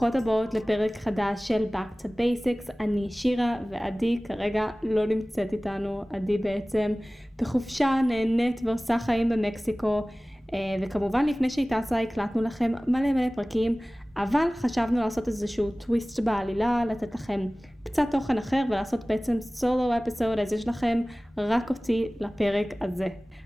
ברוכות הבאות לפרק חדש של Back to Basics. אני שירה ועדי כרגע לא נמצאת איתנו. עדי בעצם בחופשה נהנית ועושה חיים במקסיקו. אה, וכמובן לפני שהיא טסה הקלטנו לכם מלא מלא פרקים, אבל חשבנו לעשות איזשהו טוויסט בעלילה, לתת לכם קצת תוכן אחר ולעשות בעצם סולו אפיסוד, אז יש לכם רק אותי לפרק הזה.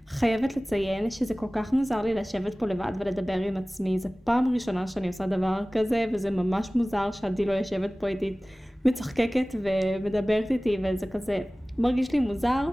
חייבת לציין שזה כל כך מוזר לי לשבת פה לבד ולדבר עם עצמי, זו פעם ראשונה שאני עושה דבר כזה, וזה ממש מוזר שעדי לא יושבת פה איתי מצחקקת ומדברת איתי, וזה כזה מרגיש לי מוזר,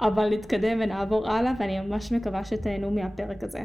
אבל נתקדם ונעבור הלאה, ואני ממש מקווה שתהנו מהפרק הזה.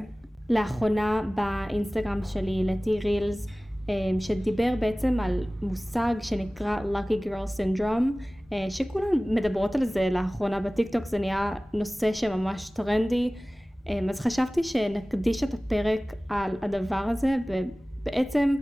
לאחרונה באינסטגרם שלי העליתי רילס אמ, שדיבר בעצם על מושג שנקרא Lucky Girl Syndrome, אה, שכולן מדברות על זה לאחרונה בטיקטוק, זה נהיה נושא שממש טרנדי, אמ, אז חשבתי שנקדיש את הפרק על הדבר הזה, ובעצם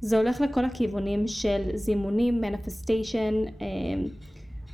זה הולך לכל הכיוונים של זימונים, מניפסטיישן, אמ,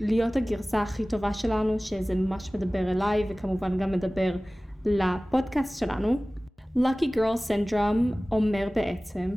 להיות הגרסה הכי טובה שלנו, שזה ממש מדבר אליי וכמובן גם מדבר לפודקאסט שלנו. Lucky Girl Syndrome אומר בעצם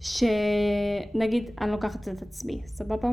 שנגיד אני לוקחת את עצמי, סבבה?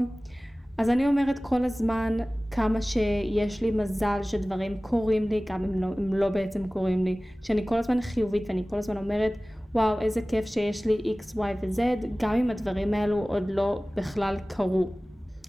אז אני אומרת כל הזמן כמה שיש לי מזל שדברים קורים לי, גם אם לא, אם לא בעצם קורים לי, שאני כל הזמן חיובית ואני כל הזמן אומרת וואו איזה כיף שיש לי x, y ו-z, גם אם הדברים האלו עוד לא בכלל קרו.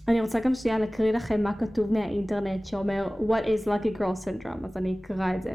אני רוצה גם שנייה להקריא לכם מה כתוב מהאינטרנט שאומר What is Lucky Girl Syndrome, אז אני אקרא את זה.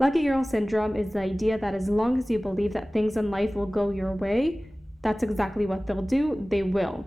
Lucky Girl Syndrome is the idea that as long as you believe that things in life will go your way, that's exactly what they'll do, they will.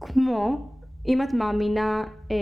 כמו אם את מאמינה אה,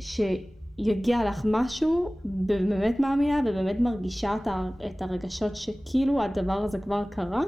שיגיע לך משהו, ובאמת מאמינה ובאמת מרגישה את, ה, את הרגשות שכאילו הדבר הזה כבר קרה,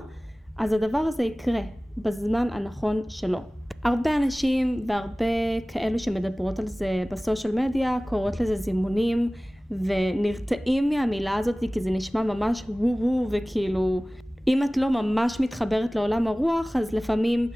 אז הדבר הזה יקרה בזמן הנכון שלו. הרבה אנשים והרבה כאלו שמדברות על זה בסושיאל מדיה קוראות לזה זימונים ונרתעים מהמילה הזאת כי זה נשמע ממש וו וו וכאילו אם את לא ממש מתחברת לעולם הרוח אז לפעמים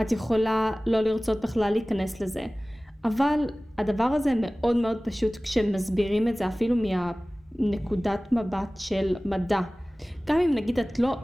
את יכולה לא לרצות בכלל להיכנס לזה. אבל הדבר הזה מאוד מאוד פשוט כשמסבירים את זה אפילו מהנקודת מבט של מדע. גם אם נגיד את לא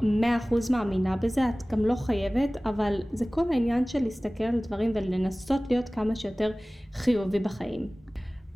100% מאמינה בזה, את גם לא חייבת, אבל זה כל העניין של להסתכל על דברים ולנסות להיות כמה שיותר חיובי בחיים.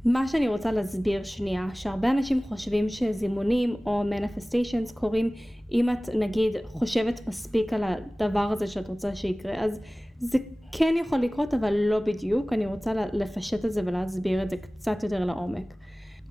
מה שאני רוצה להסביר שנייה, שהרבה אנשים חושבים שזימונים או manifestations קורים אם את נגיד חושבת מספיק על הדבר הזה שאת רוצה שיקרה, אז זה כן יכול לקרות אבל לא בדיוק, אני רוצה לפשט את זה ולהסביר את זה קצת יותר לעומק.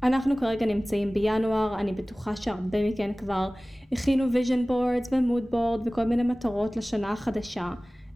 אנחנו כרגע נמצאים בינואר, אני בטוחה שהרבה מכן כבר הכינו vision boards ו-mood board וכל מיני מטרות לשנה החדשה,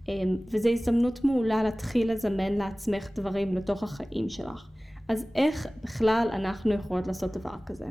אמ, וזו הזדמנות מעולה להתחיל לזמן לעצמך דברים לתוך החיים שלך. אז איך בכלל אנחנו יכולות לעשות דבר כזה?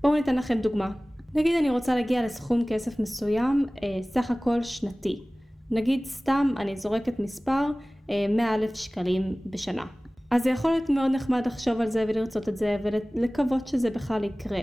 בואו ניתן לכם דוגמה. נגיד אני רוצה להגיע לסכום כסף מסוים, אה, סך הכל שנתי. נגיד סתם אני זורקת מספר אה, 100 אלף שקלים בשנה. אז זה יכול להיות מאוד נחמד לחשוב על זה ולרצות את זה ולקוות שזה בכלל יקרה,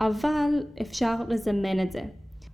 אבל אפשר לזמן את זה.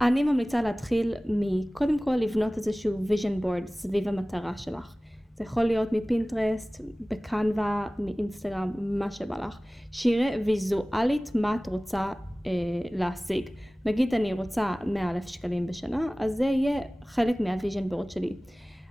אני ממליצה להתחיל מקודם כל לבנות איזשהו vision board סביב המטרה שלך. זה יכול להיות מפינטרסט, בקנווה, מאינסטגרם, מה שבא לך. שיראה ויזואלית מה את רוצה אה, להשיג. נגיד אני רוצה 100 אלף שקלים בשנה, אז זה יהיה חלק מה vision board שלי.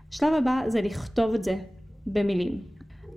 השלב הבא זה לכתוב את זה במילים.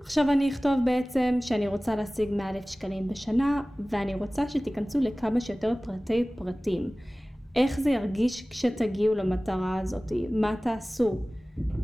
עכשיו אני אכתוב בעצם שאני רוצה להשיג 100 אלף שקלים בשנה, ואני רוצה שתיכנסו לכמה שיותר פרטי פרטים. איך זה ירגיש כשתגיעו למטרה הזאת? מה תעשו?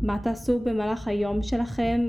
מה תעשו במהלך היום שלכם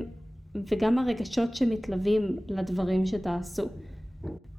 וגם הרגשות שמתלווים לדברים שתעשו.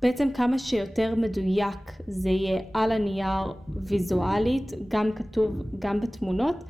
בעצם כמה שיותר מדויק זה יהיה על הנייר ויזואלית, גם כתוב, גם בתמונות,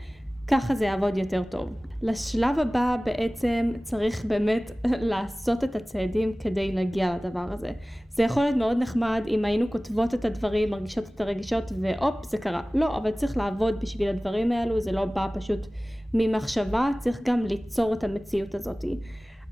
ככה זה יעבוד יותר טוב. לשלב הבא בעצם צריך באמת לעשות את הצעדים כדי להגיע לדבר הזה. זה יכול להיות מאוד נחמד אם היינו כותבות את הדברים, מרגישות את הרגישות והופ זה קרה. לא, אבל צריך לעבוד בשביל הדברים האלו, זה לא בא פשוט ממחשבה, צריך גם ליצור את המציאות הזאת.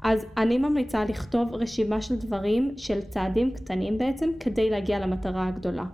אז אני ממליצה לכתוב רשימה של דברים, של צעדים קטנים בעצם, כדי להגיע למטרה הגדולה.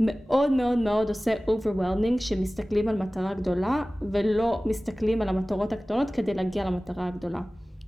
מאוד מאוד מאוד עושה overwhelming שמסתכלים על מטרה גדולה ולא מסתכלים על המטרות הקטנות כדי להגיע למטרה הגדולה.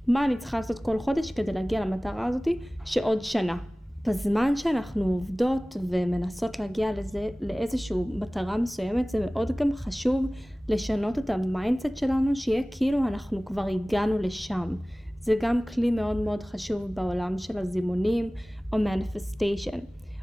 מה אני צריכה לעשות כל חודש כדי להגיע למטרה הזאת שעוד שנה. בזמן שאנחנו עובדות ומנסות להגיע לזה, לאיזושהי מטרה מסוימת, זה מאוד גם חשוב לשנות את ה mindset שלנו, שיהיה כאילו אנחנו כבר הגענו לשם. זה גם כלי מאוד מאוד חשוב בעולם של הזימונים או מניפסטיישן.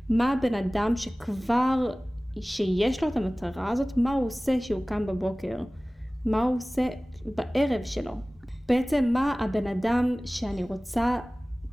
מה הבן אדם שכבר, שיש לו את המטרה הזאת, מה הוא עושה שהוא קם בבוקר? מה הוא עושה בערב שלו? בעצם מה הבן אדם שאני רוצה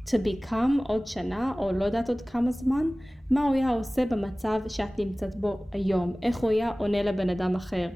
to become עוד שנה, או לא יודעת עוד כמה זמן, מה הוא היה עושה במצב שאת נמצאת בו היום, איך הוא היה עונה לבן אדם אחר,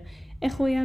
איך הוא היה,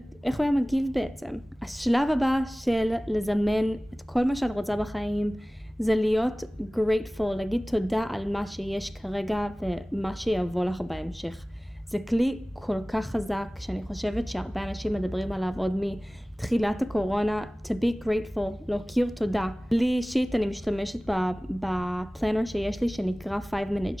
איך הוא היה מגיב בעצם. השלב הבא של לזמן את כל מה שאת רוצה בחיים, זה להיות grateful, להגיד תודה על מה שיש כרגע ומה שיבוא לך בהמשך. זה כלי כל כך חזק שאני חושבת שהרבה אנשים מדברים עליו עוד מתחילת הקורונה, to be grateful, להכיר תודה. לי אישית אני משתמשת בפלנר שיש לי שנקרא 5 minute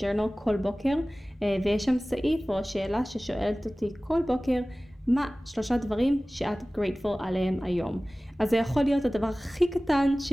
journal כל בוקר אה, ויש שם סעיף או שאלה ששואלת אותי כל בוקר מה שלושה דברים שאת grateful עליהם היום. אז זה יכול להיות הדבר הכי קטן ש...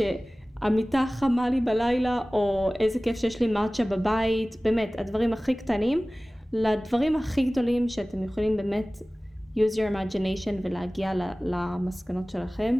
המיטה חמה לי בלילה, או איזה כיף שיש לי מאצ'ה בבית, באמת, הדברים הכי קטנים, לדברים הכי גדולים שאתם יכולים באמת use your imagination ולהגיע למסקנות שלכם.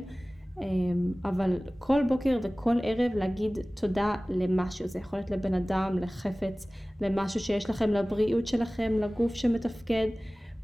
אמ, אבל כל בוקר וכל ערב להגיד תודה למשהו, זה יכול להיות לבן אדם, לחפץ, למשהו שיש לכם, לבריאות שלכם, לגוף שמתפקד,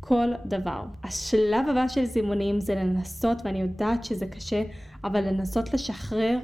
כל דבר. השלב הבא של זימונים זה לנסות, ואני יודעת שזה קשה, אבל לנסות לשחרר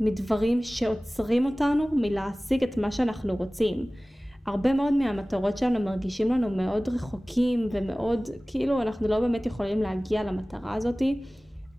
מדברים שעוצרים אותנו מלהשיג את מה שאנחנו רוצים. הרבה מאוד מהמטרות שלנו מרגישים לנו מאוד רחוקים ומאוד כאילו אנחנו לא באמת יכולים להגיע למטרה הזאתי,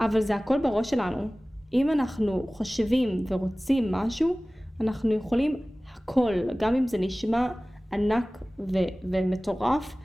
אבל זה הכל בראש שלנו. אם אנחנו חושבים ורוצים משהו, אנחנו יכולים הכל, גם אם זה נשמע ענק ו- ומטורף,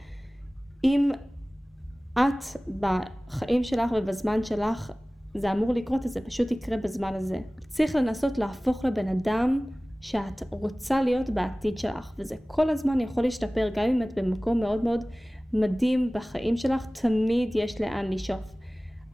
אם את בחיים שלך ובזמן שלך זה אמור לקרות, אז זה פשוט יקרה בזמן הזה. צריך לנסות להפוך לבן אדם שאת רוצה להיות בעתיד שלך, וזה כל הזמן יכול להשתפר, גם אם את במקום מאוד מאוד מדהים בחיים שלך, תמיד יש לאן לשאוף.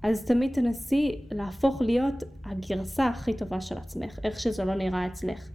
אז תמיד תנסי להפוך להיות הגרסה הכי טובה של עצמך, איך שזה לא נראה אצלך.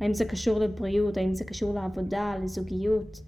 האם זה קשור לבריאות, האם זה קשור לעבודה, לזוגיות,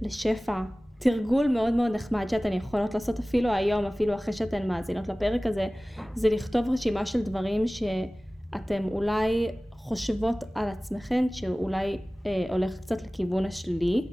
לשפע. תרגול מאוד מאוד נחמד שאתן יכולות לעשות אפילו היום, אפילו אחרי שאתן מאזינות לפרק הזה, זה לכתוב רשימה של דברים שאתם אולי חושבות על עצמכן שאולי אה, הולך קצת לכיוון השלילי,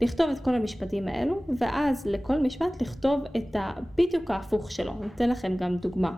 לכתוב את כל המשפטים האלו, ואז לכל משפט לכתוב את ה... בדיוק ההפוך שלו. אני אתן לכם גם דוגמה.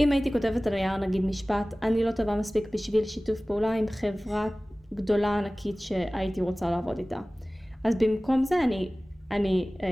אם הייתי כותבת על הנייר נגיד משפט, אני לא טובה מספיק בשביל שיתוף פעולה עם חברה גדולה ענקית שהייתי רוצה לעבוד איתה. אז במקום זה אני, אני אה,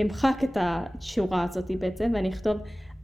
אמחק את השורה הזאת בעצם ואני אכתוב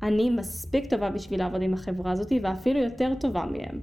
אני מספיק טובה בשביל לעבוד עם החברה הזאת ואפילו יותר טובה מהם.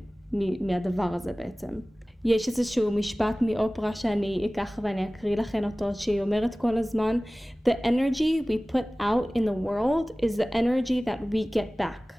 מהדבר הזה בעצם. יש איזשהו משפט מאופרה שאני אקח ואני אקריא לכם אותו, שהיא אומרת כל הזמן, The energy we put out in the world is the energy that we get back.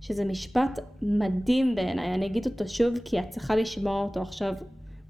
שזה משפט מדהים בעיניי, אני אגיד אותו שוב כי את צריכה לשמוע אותו עכשיו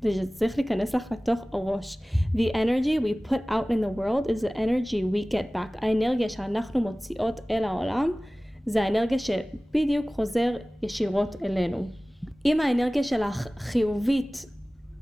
וזה צריך להיכנס לך לתוך הראש. The energy we put out in the world is the energy we get back. האנרגיה שאנחנו מוציאות אל העולם זה האנרגיה שבדיוק חוזר ישירות אלינו. אם האנרגיה שלך חיובית,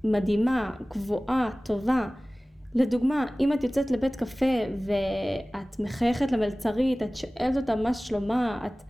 מדהימה, גבוהה, טובה, לדוגמה, אם את יוצאת לבית קפה ואת מחייכת למלצרית, את שואלת אותה מה שלומה, את,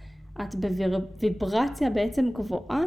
את בוויברציה בעצם גבוהה,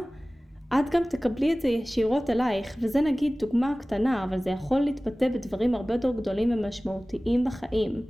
את גם תקבלי את זה ישירות אלייך, וזה נגיד דוגמה קטנה, אבל זה יכול להתבטא בדברים הרבה יותר גדולים ומשמעותיים בחיים.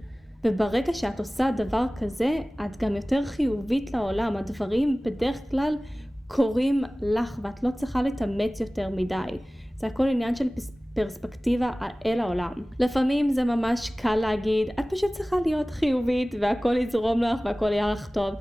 וברגע שאת עושה דבר כזה, את גם יותר חיובית לעולם. הדברים בדרך כלל קורים לך ואת לא צריכה להתאמץ יותר מדי. זה הכל עניין של פרספקטיבה אל העולם. לפעמים זה ממש קל להגיד, את פשוט צריכה להיות חיובית והכל יזרום לך והכל יהיה לך טוב.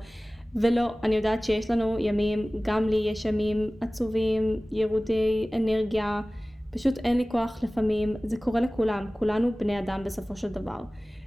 ולא, אני יודעת שיש לנו ימים, גם לי יש ימים עצובים, ירודי אנרגיה, פשוט אין לי כוח לפעמים, זה קורה לכולם, כולנו בני אדם בסופו של דבר.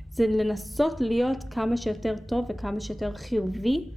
זה לנסות להיות כמה שיותר טוב וכמה שיותר חיובי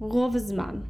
רוב הזמן.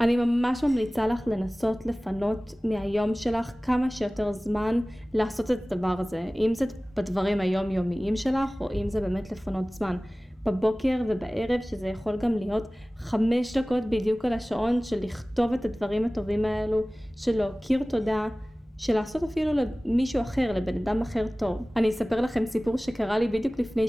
אני ממש ממליצה לך לנסות לפנות מהיום שלך כמה שיותר זמן לעשות את הדבר הזה, אם זה בדברים היומיומיים שלך או אם זה באמת לפנות זמן בבוקר ובערב שזה יכול גם להיות חמש דקות בדיוק על השעון של לכתוב את הדברים הטובים האלו, של להכיר תודה, של לעשות אפילו למישהו אחר, לבן אדם אחר טוב. אני אספר לכם סיפור שקרה לי בדיוק לפני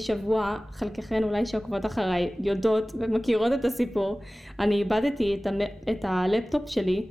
שבוע, חלקכן אולי שעוקבות אחריי יודעות ומכירות את הסיפור. אני איבדתי את, המ... את הלפטופ שלי,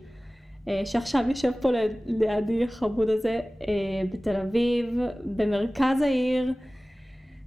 אה, שעכשיו יושב פה לידי החמוד הזה, אה, בתל אביב, במרכז העיר.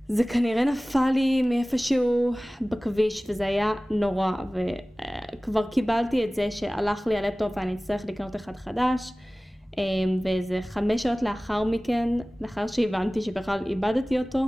זה כנראה נפל לי מאיפשהו בכביש וזה היה נורא וכבר קיבלתי את זה שהלך לי הלפטופ ואני אצטרך לקנות אחד חדש אמ, ואיזה חמש שעות לאחר מכן, לאחר שהבנתי שבכלל איבדתי אותו,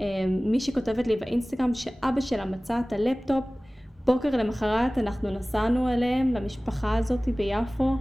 אמ, מישהי כותבת לי באינסטגרם שאבא שלה מצא את הלפטופ, בוקר למחרת אנחנו נסענו אליהם, למשפחה הזאת ביפו,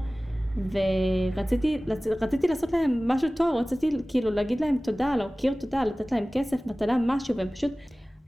ורציתי רציתי לעשות להם משהו טוב, רציתי כאילו להגיד להם תודה, להכיר תודה, לתת להם כסף, מתנה, משהו, והם פשוט...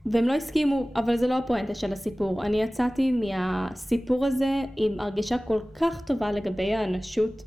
והם לא הסכימו, אבל זה לא הפואנטה של הסיפור. אני יצאתי מהסיפור הזה עם הרגשה כל כך טובה לגבי האנושות.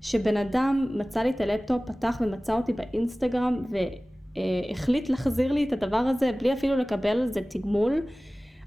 שבן אדם מצא לי את הלפטופ, פתח ומצא אותי באינסטגרם והחליט להחזיר לי את הדבר הזה בלי אפילו לקבל על זה תגמול.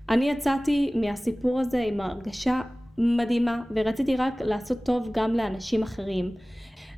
אני יצאתי מהסיפור הזה עם הרגשה מדהימה ורציתי רק לעשות טוב גם לאנשים אחרים.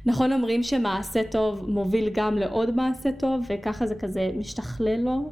נכון אומרים שמעשה טוב מוביל גם לעוד מעשה טוב וככה זה כזה משתכלל לו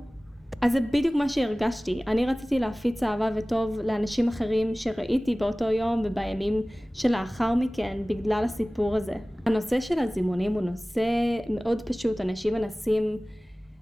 אז זה בדיוק מה שהרגשתי. אני רציתי להפיץ אהבה וטוב לאנשים אחרים שראיתי באותו יום ובימים שלאחר מכן בגלל הסיפור הזה. הנושא של הזימונים הוא נושא מאוד פשוט, אנשים מנסים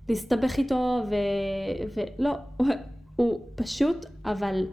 להסתבך איתו ו... ולא, הוא פשוט, אבל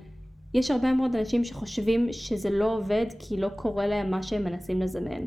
יש הרבה מאוד אנשים שחושבים שזה לא עובד כי לא קורה להם מה שהם מנסים לזמן.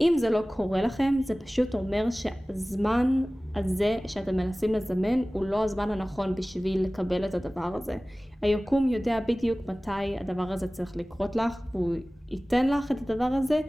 אם זה לא קורה לכם, זה פשוט אומר שהזמן הזה שאתם מנסים לזמן הוא לא הזמן הנכון בשביל לקבל את הדבר הזה. היקום יודע בדיוק מתי הדבר הזה צריך לקרות לך, והוא ייתן לך את הדבר הזה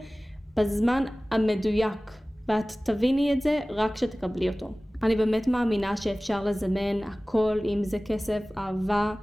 בזמן המדויק, ואת תביני את זה רק כשתקבלי אותו. אני באמת מאמינה שאפשר לזמן הכל, אם זה כסף, אהבה,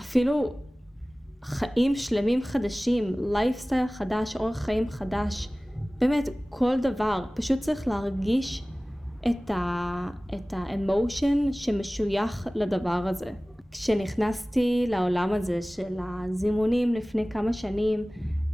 אפילו חיים שלמים חדשים, לייפסטייל חדש, אורח חיים חדש. באמת, כל דבר, פשוט צריך להרגיש את, ה, את האמושן שמשוייך לדבר הזה. כשנכנסתי לעולם הזה של הזימונים לפני כמה שנים,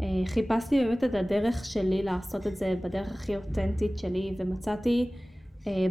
אה, חיפשתי באמת את הדרך שלי לעשות את זה בדרך הכי אותנטית שלי, ומצאתי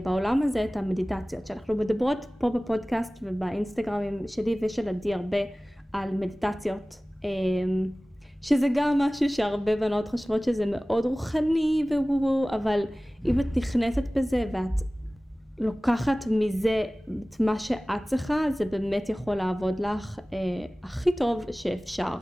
בעולם הזה את המדיטציות, שאנחנו מדברות פה בפודקאסט ובאינסטגרמים שלי ושל עדי הרבה על מדיטציות. אה, שזה גם משהו שהרבה בנות חושבות שזה מאוד רוחני ווו אבל אם את נכנסת בזה ואת לוקחת מזה את מה שאת צריכה, זה באמת יכול לעבוד לך אה, הכי טוב שאפשר.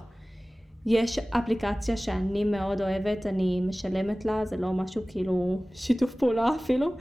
יש אפליקציה שאני מאוד אוהבת, אני משלמת לה, זה לא משהו כאילו שיתוף פעולה אפילו,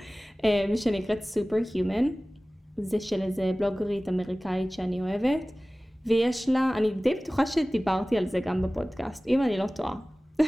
אה, שנקראת Superhuman, זה של איזה בלוגרית אמריקאית שאני אוהבת. ויש לה, אני די בטוחה שדיברתי על זה גם בפודקאסט, אם אני לא טועה.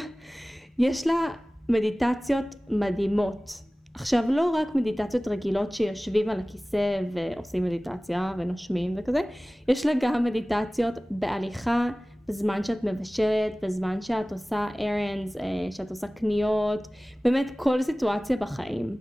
יש לה מדיטציות מדהימות. עכשיו, לא רק מדיטציות רגילות שיושבים על הכיסא ועושים מדיטציה ונושמים וכזה, יש לה גם מדיטציות בהליכה בזמן שאת מבשלת, בזמן שאת עושה errands, אה, שאת עושה קניות, באמת כל סיטואציה בחיים.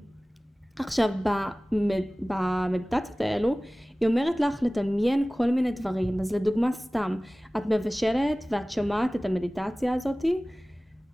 עכשיו, במד... במדיטציות האלו, היא אומרת לך לדמיין כל מיני דברים. אז לדוגמה סתם, את מבשלת ואת שומעת את המדיטציה הזאתי,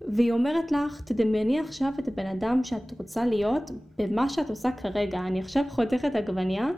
והיא אומרת לך, תדמייני עכשיו את הבן אדם שאת רוצה להיות במה שאת עושה כרגע. אני עכשיו חותכת עגבניה,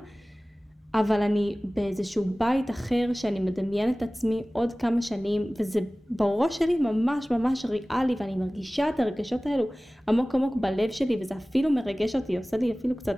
אבל אני באיזשהו בית אחר שאני מדמיינת את עצמי עוד כמה שנים, וזה בראש שלי ממש ממש ריאלי, ואני מרגישה את הרגשות האלו עמוק עמוק בלב שלי, וזה אפילו מרגש אותי, עושה לי אפילו קצת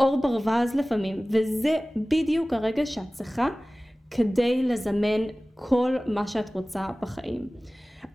אור ברווז לפעמים, וזה בדיוק הרגע שאת צריכה כדי לזמן כל מה שאת רוצה בחיים.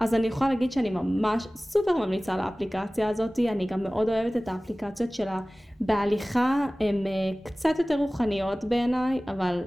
אז אני יכולה להגיד שאני ממש סופר ממליצה לאפליקציה הזאת, אני גם מאוד אוהבת את האפליקציות שלה בהליכה, הן אה, קצת יותר רוחניות בעיניי, אבל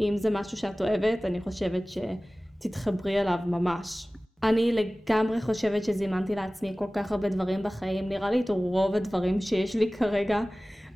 אם זה משהו שאת אוהבת, אני חושבת שתתחברי אליו ממש. אני לגמרי חושבת שזימנתי לעצמי כל כך הרבה דברים בחיים, נראה לי את רוב הדברים שיש לי כרגע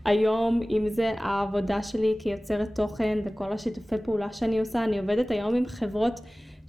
היום, אם זה העבודה שלי כיוצרת תוכן וכל השיתופי פעולה שאני עושה, אני עובדת היום עם חברות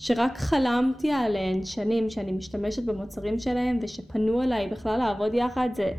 שרק חלמתי עליהן שנים, שאני משתמשת במוצרים שלהם ושפנו אליי בכלל לעבוד יחד, זה,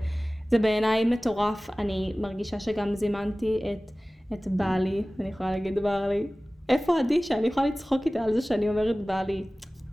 זה בעיניי מטורף. אני מרגישה שגם זימנתי את, את בעלי, אני יכולה להגיד בעלי, איפה עדי שאני יכולה לצחוק איתה על זה שאני אומרת בעלי,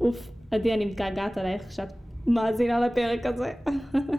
אוף, עדי אני מתגעגעת עלייך שאת מאזינה לפרק הזה.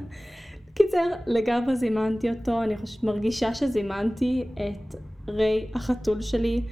קיצר, לגמרי זימנתי אותו, אני חוש... מרגישה שזימנתי את ריי החתול שלי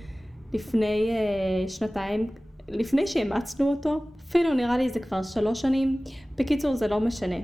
לפני uh, שנתיים, לפני שאימצנו אותו, אפילו נראה לי זה כבר שלוש שנים. בקיצור, זה לא משנה.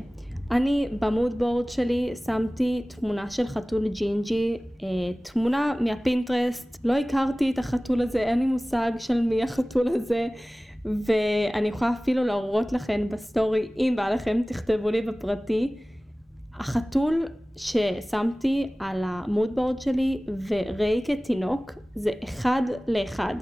אני ב mood board שלי שמתי תמונה של חתול ג'ינג'י, אה, תמונה מה-Pinterest, לא הכרתי את החתול הזה, אין לי מושג של מי החתול הזה, ואני יכולה אפילו להראות לכם בסטורי, אם בא לכם תכתבו לי בפרטי. החתול ששמתי על ה mood board שלי וריי כתינוק זה אחד לאחד.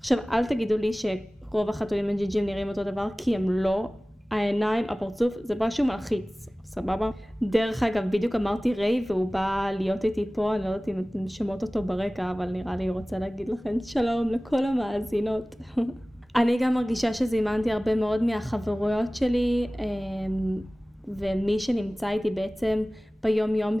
עכשיו אל תגידו לי שרוב החתולים הג'ינג'ים נראים אותו דבר כי הם לא, העיניים, הפרצוף, זה משהו מלחיץ, סבבה? דרך אגב, בדיוק אמרתי ריי והוא בא להיות איתי פה, אני לא יודעת אם אתם שומעות אותו ברקע, אבל נראה לי הוא רוצה להגיד לכם שלום לכל המאזינות. אני גם מרגישה שזימנתי הרבה מאוד מהחברויות שלי, אמ, ומי שנמצא איתי בעצם ביום יום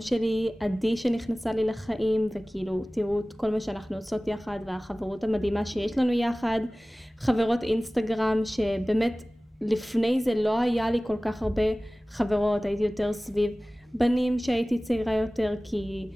שלי, עדי שנכנסה לי לחיים, וכאילו תראו את כל מה שאנחנו עושות יחד, והחברות המדהימה שיש לנו יחד, חברות אינסטגרם שבאמת לפני זה לא היה לי כל כך הרבה חברות, הייתי יותר סביב בנים שהייתי צעירה יותר, כי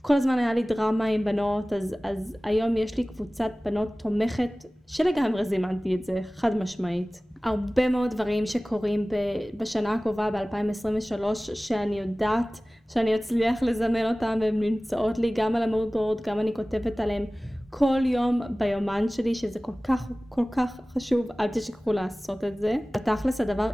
כל הזמן היה לי דרמה עם בנות, אז, אז היום יש לי קבוצת בנות תומכת, שלגמרי זימנתי את זה, חד משמעית. הרבה מאוד דברים שקורים בשנה הקרובה, ב-2023, שאני יודעת שאני אצליח לזמן אותם, והן נמצאות לי גם על המורדורד, גם אני כותבת עליהן כל יום ביומן שלי, שזה כל כך כל כך חשוב, אל תשכחו לעשות את זה. בתכלס הדבר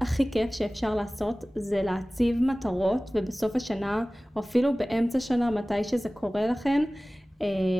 הכי כיף שאפשר לעשות זה להציב מטרות, ובסוף השנה, או אפילו באמצע שנה, מתי שזה קורה לכם,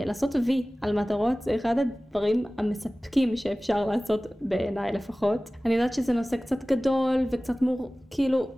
לעשות וי על מטרות זה אחד הדברים המספקים שאפשר לעשות בעיניי לפחות. אני יודעת שזה נושא קצת גדול וקצת מור... כאילו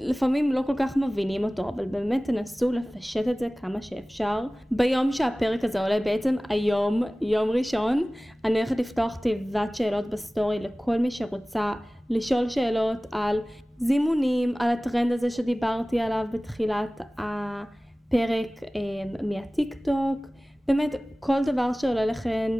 לפעמים לא כל כך מבינים אותו, אבל באמת תנסו לפשט את זה כמה שאפשר. ביום שהפרק הזה עולה, בעצם היום, יום ראשון, אני הולכת לפתוח תיבת שאלות בסטורי לכל מי שרוצה לשאול שאלות על זימונים, על הטרנד הזה שדיברתי עליו בתחילת הפרק אה, מה-TikTok. באמת, כל דבר שעולה לכן,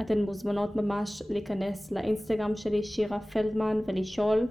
אתן מוזמנות ממש להיכנס לאינסטגרם שלי, שירה פלדמן, ולשאול.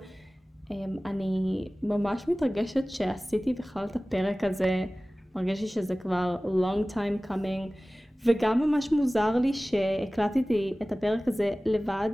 אמ, אני ממש מתרגשת שעשיתי בכלל את הפרק הזה, מרגיש לי שזה כבר long time coming, וגם ממש מוזר לי שהקלטתי את הפרק הזה לבד.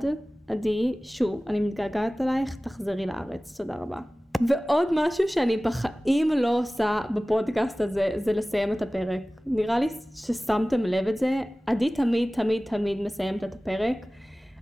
עדי, שוב, אני מתגעגעת אלייך, תחזרי לארץ, תודה רבה. ועוד משהו שאני בחיים לא עושה בפודקאסט הזה, זה לסיים את הפרק. נראה לי ששמתם לב את זה, עדי תמיד תמיד תמיד מסיימת את הפרק.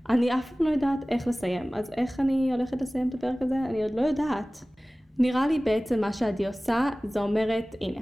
אני אף פעם לא יודעת איך לסיים, אז איך אני הולכת לסיים את הפרק הזה? אני עוד לא יודעת. נראה לי בעצם מה שעדי עושה, זה אומרת, הנה,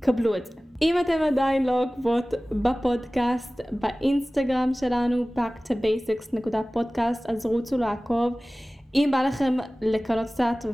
קבלו את זה. אם אתם עדיין לא עוקבות בפודקאסט, באינסטגרם שלנו, back to basics.podcast, אז רוצו לעקוב. אם בא לכם לקנות קצת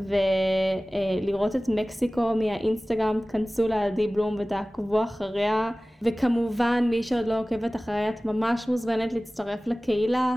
ולראות את מקסיקו מהאינסטגרם, תכנסו לעדי בלום ותעקבו אחריה. וכמובן, מי שעוד לא עוקבת אחריה, את ממש מוזמנת להצטרף לקהילה.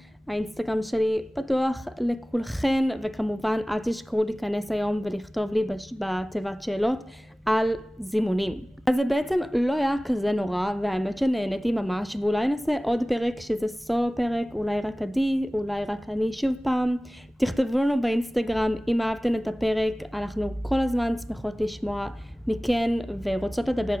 האינסטגרם שלי פתוח לכולכן, וכמובן אל תשכחו להיכנס היום ולכתוב לי בתיבת שאלות על זימונים. אז זה בעצם לא היה כזה נורא, והאמת שנהניתי ממש, ואולי נעשה עוד פרק שזה סולו פרק, אולי רק עדי, אולי רק אני שוב פעם. תכתבו לנו באינסטגרם אם אהבתן את הפרק, אנחנו כל הזמן שמחות לשמוע מכן ורוצות לדבר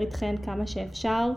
איתכן כמה שאפשר.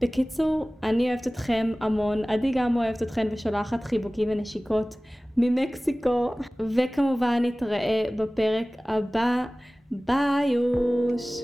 בקיצור, אני אוהבת אתכם המון, עדי גם אוהבת אתכם ושולחת חיבוקים ונשיקות ממקסיקו, וכמובן נתראה בפרק הבא. Baios!